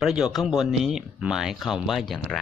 ประโยคข้างบนนี้หมายความว่าอย่างไร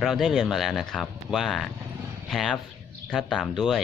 เราได้เรียนมาแล้วนะครับว่า have ถ้าตามด้วย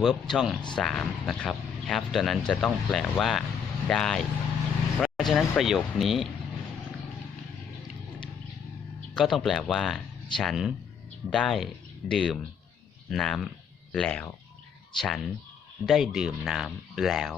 verb ช่อง 3 นะครับ have ตัวนั้นจะต้องแปลว่าได้ เพราะฉะนั้นประโยคนี้ ก็ต้องแปลว่า ฉันได้ดื่มน้ำแล้ว ฉันได้ดื่มน้ำแล้ว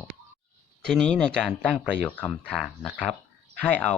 ทีนี้ในการตั้งประโยคคำถามนะครับ ให้เอา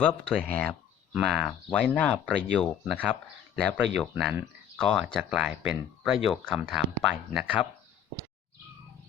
verb to have มาไว้หน้าประโยคนะครับ แล้วประโยคนั้นก็จะกลายเป็นประโยคคำถามไปนะครับ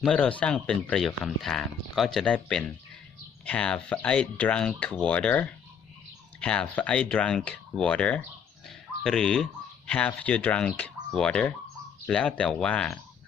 เมื่อเราสร้างเป็นประโยคคำถามก็จะได้เป็น Have I drunk water Have I drunk water หรือ Have you drunk water แล้วแต่ว่า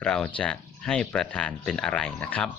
เราจะให้ประธานเป็นอะไรนะครับ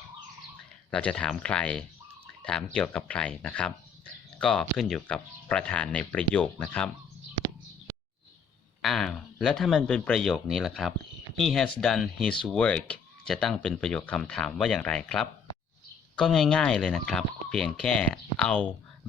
เราจะถามใคร ถามเกี่ยวกับใครนะครับ ก็ขึ้นอยู่กับประธานในประโยคนะครับอ้าวแล้วถ้ามันเป็นประโยคนี้ล่ะครับ he has done his work จะตั้งเป็นประโยคคำถามว่าอย่างไรครับ ก็ง่ายๆเลยนะครับ เพียงแค่เอา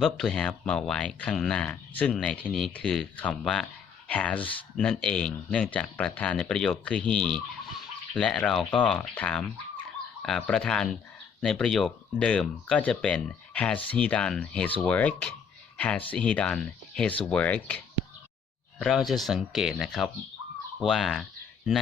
verb to have มาไว้ข้างหน้า ซึ่งในที่นี้คือคำว่า has นั่นเอง เนื่องจากประธานในประโยคคือ he และเราก็ถามประธาน ในประโยคเดิมก็จะเป็น has he done his work has he done his work เราจะสังเกตนะครับว่าใน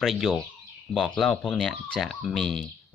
ประโยคบอกเล่าพวกนี้จะมี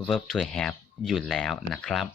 verb to have อยู่แล้วนะครับ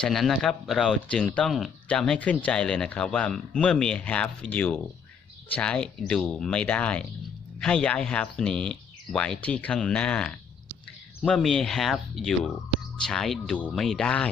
ฉะนั้นนะครับเราจึงต้องจำให้ขึ้นใจเลยนะครับว่าเมื่อมี have อยู่ ใช้ดูไม่ได้ ให้ย้าย have นี้ไว้ที่ข้างหน้า เมื่อมี have อยู่ ใช้ดูไม่ได้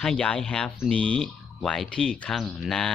ให้ย้าย have นี้ไว้ที่ข้างหน้า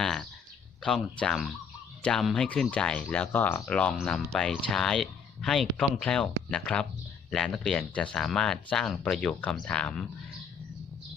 ท่องจำจำให้ขึ้นใจแล้วก็ลองนำไปใช้ให้คล่องแคล่วนะครับ และนักเรียนจะสามารถสร้างประโยคคำถาม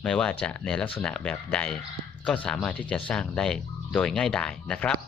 ไม่ว่าจะในลักษณะแบบใด ก็สามารถที่จะสร้างได้โดยง่ายดายนะครับ